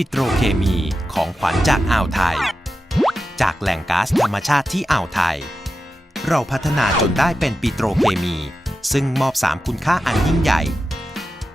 ปิโตรเคมีของขวัญจากอ่าวไทย จากแหล่งก๊าซธรรมชาติที่อ่าวไทย เราพัฒนาจนได้เป็นปิโตรเคมี ซึ่งมอบ 3 คุณค่าอันยิ่งใหญ่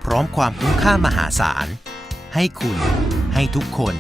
พร้อมความคุ้มค่ามหาศาล ให้คุณ ให้ทุกคน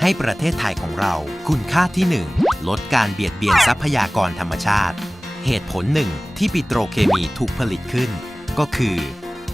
ให้ประเทศไทยของเรา คุณค่าที่ 1 ลดการเบียดเบียนทรัพยากรธรรมชาติ เหตุผลหนึ่งที่ปิโตรเคมีถูกผลิตขึ้น ก็คือ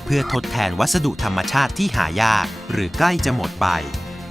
เพื่อทดแทนวัสดุธรรมชาติที่หายาก หรือใกล้จะหมดไป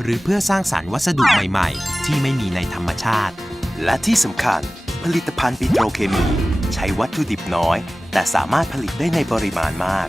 หรือเพื่อสร้างสารรค์วัสดุใหม่ๆ ที่ไม่มีในธรรมชาติ และที่สำคัญ ผลิตภัณฑ์ปิโตรเคมี ใช้วัตถุดิบน้อย แต่สามารถผลิตได้ในปริมาณมาก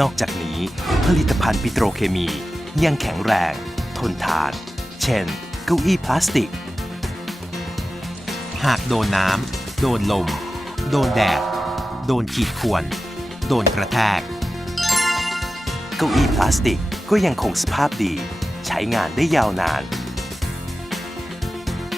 นอกจากนี้ ผลิตภัณฑ์ปิโตรเคมี ยังแข็งแรง ทนทาน เช่น เก้าอี้พลาสติก หากโดนน้ำโดนลม โดนแดด โดนขีดข่วน โดนกระแทก เก้าอี้พลาสติกก็ยังคงสภาพดี ใช้งานได้ยาวนาน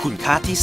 คุณค่าที่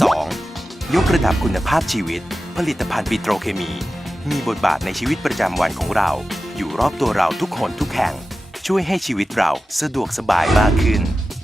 ยกระดับคุณภาพชีวิต ผลิตภัณฑ์ปิโตรเคมี มีบทบาทในชีวิตประจำวันของเรา อยู่รอบตัวเราทุกคนทุกแห่ง ช่วยให้ชีวิตเราสะดวกสบายมากขึ้น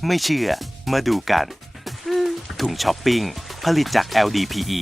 ไม่เชื่อ มาดูกัน ถุงช้อปปิ้ง ผลิตจาก LDPE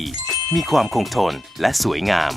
มีความคงทนและสวยงาม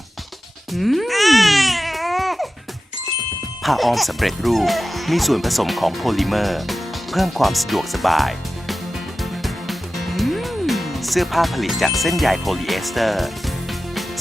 ผ้าอ้อมสำเร็จรูป มีส่วนผสมของโพลิเมอร์ เพิ่มความสะดวกสบาย เสื้อผ้าผลิตจากเส้นใยโพลีเอสเตอร์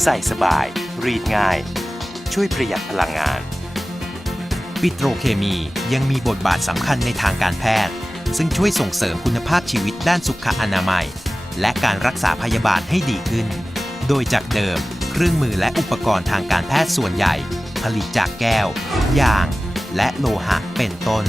ใส่สบาย รีดง่าย ช่วยประหยัดพลังงาน ปิโตรเคมียังมีบทบาทสำคัญในทางการแพทย์ ซึ่งช่วยส่งเสริมคุณภาพชีวิตด้านสุขอนามัย และการรักษาพยาบาลให้ดีขึ้น โดยจากเดิม เครื่องมือและอุปกรณ์ทางการแพทย์ส่วนใหญ่ ผลิตจากแก้ว ยาง และโลหะเป็นต้น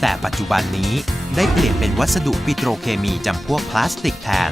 แต่ปัจจุบันนี้ได้เปลี่ยนเป็นวัสดุปิโตรเคมีจำพวกพลาสติกแทน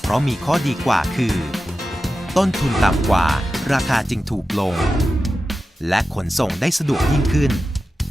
เพราะมีข้อดีกว่าคือ ต้นทุนต่ำกว่า ราคาจึงถูกลง และขนส่งได้สะดวกยิ่งขึ้น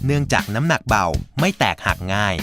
เนื่องจากน้ำหนักเบาไม่แตกหักง่าย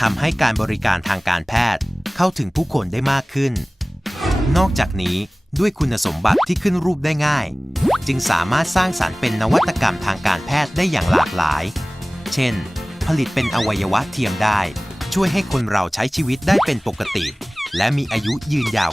ทำให้การบริการทางการแพทย์เข้าถึงผู้คนได้มากขึ้น นอกจากนี้ด้วยคุณสมบัติที่ขึ้นรูปได้ง่าย จึงสามารถสร้างสารรค์เป็นนวัตกรรมทางการแพทย์ได้อย่างหลากหลาย เช่น ผลิตเป็นอวัยวะเทียมได้ ช่วยให้คนเราใช้ชีวิตได้เป็นปกติ และมีอายุยืนยาว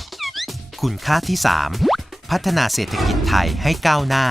คุณค่าที่ 3 พัฒนาเศรษฐกิจไทยให้ก้าวหน้า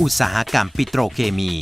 อุตสาหกรรมปิโตรเคมี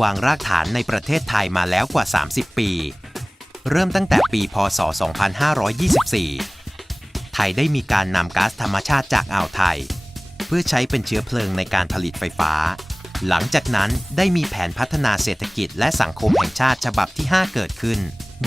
วางรากฐานในประเทศไทยมาแล้วกว่า 30 ปี เริ่มตั้งแต่ปี พศ 2524 ไทยได้มีการนำก๊าซธรรมชาติจากอ่าวไทย เพื่อใช้เป็นเชื้อเพลิงในการผลิตไฟฟ้า หลังจากนั้นได้มีแผนพัฒนาเศรษฐกิจและสังคมแห่งชาติฉบับที่ 5 เกิดขึ้น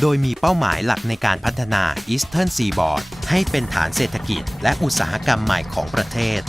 โดยมีเป้าหมายหลักในการพัฒนา Eastern Seaboard ให้เป็นฐานเศรษฐกิจและอุตสาหกรรมใหม่ของประเทศ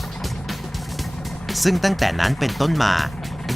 ซึ่งตั้งแต่นั้นเป็นต้นมา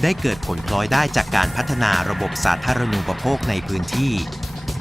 ได้เกิดผลพลอยได้จากการพัฒนาระบบสาธารณูปโภคในพื้นที่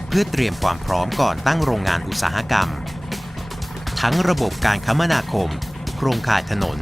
เพื่อเตรียมความพร้อมก่อนตั้งโรงงานอุตสาหกรรม ทั้งระบบการคมนาคม รงข่ายถนน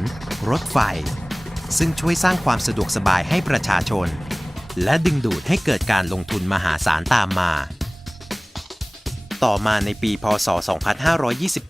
รถไฟ ซึ่งช่วยสร้างความสะดวกสบายให้ประชาชน และดึงดูดให้เกิดการลงทุนมหาศาลตามมา ต่อมาในปี พศ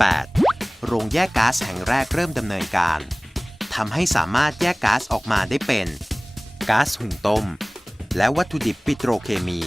2528 โรงแยกก๊าซแห่งแรกเริ่มดำเนินการทำให้สามารถแยกก๊าซออกมาได้เป็นก๊าซหุงต้ม และวัตถุดิบปิโตรเคมี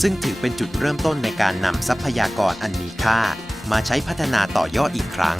ซึ่งถือเป็นจุดเริ่มต้นในการนำทรัพยากรอันมีค่า มาใช้พัฒนาต่อยอดอีกครั้ง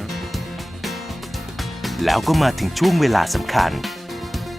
แล้วก็มาถึงช่วงเวลาสำคัญ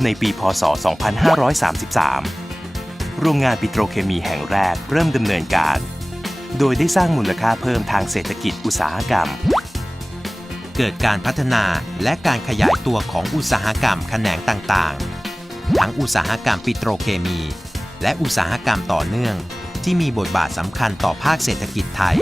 ในปีพศ 2533 โรงงานปิโตรเคมีแห่งแรกเริ่มดำเนินการ โดยได้สร้างมูลค่าเพิ่มทางเศรษฐกิจอุตสาหกรรม เกิดการพัฒนาและการขยายตัวของอุตสาหกรรมแขนงต่างๆ ทั้งอุตสาหกรรมปิโตรเคมี และอุตสาหกรรมต่อเนื่อง ที่มีบทบาทสำคัญต่อภาคเศรษฐกิจไทย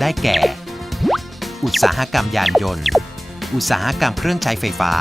ได้แก่ อุตสาหกรรมยานยนต์ อุตสาหกรรมเครื่องใช้ไฟฟ้า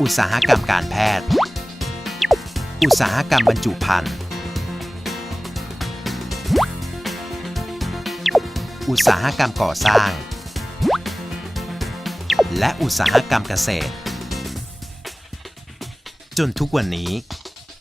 อุตสาหกรรมการแพทย์ อุตสาหกรรมบรรจุภัณฑ์ อุตสาหกรรมก่อสร้าง และอุตสาหกรรมเกษตร จนทุกวันนี้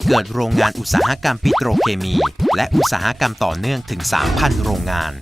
เกิดโรงงานอุตสาหกรรมปิโตรเคมี และอุตสาหกรรมต่อเนื่องถึง 3,000 โรงงาน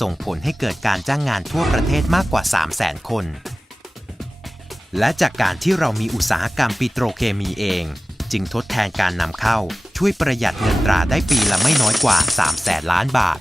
ส่งผลให้เกิดการจ้างงานทั่วประเทศมากกว่า 300,000คน และจากการที่เรามีอุตสาหกรรมปิโตรเคมีเอง จึงทดแทนการนำเข้า ช่วยประหยัดเงินตราได้ปีละไม่น้อยกว่า3แสนล้านบาท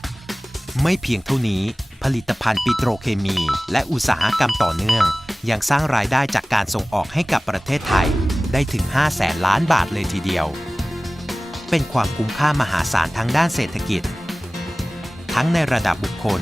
ไม่เพียงเท่านี้ ผลิตภัณฑ์ปิโตรเคมี และอุตสาหกรรมต่อเนื่อง ยังสร้างรายได้จากการส่งออกให้กับประเทศไทย ได้ถึง5แสนล้านบาทเลยทีเดียว เป็นความคุ้มค่ามหาศาลทั้งด้านเศรษฐกิจ ทั้งในระดับบุคคล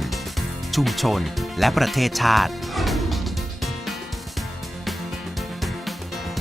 ชุมชน และประเทศชาติ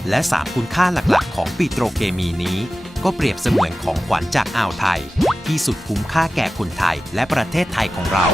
และ 3 คุณค่าหลักๆ ของปิโตรเคมีนี้ ก็เปรียบเสมือนของขวัญจากอ่าวไทย ที่สุดคุ้มค่าแก่คนไทยและประเทศไทยของเรา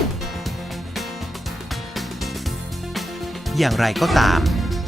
อย่างไรก็ตาม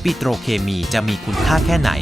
ปิโตรเคมีจะมีคุณค่าแค่ไหน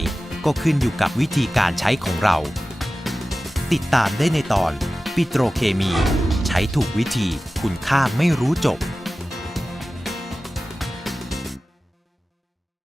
ก็ขึ้นอยู่กับวิธีการใช้ของเรา ติดตามได้ในตอนปิโตรเคมี ใช้ถูกวิธีคุณค่าไม่รู้จบ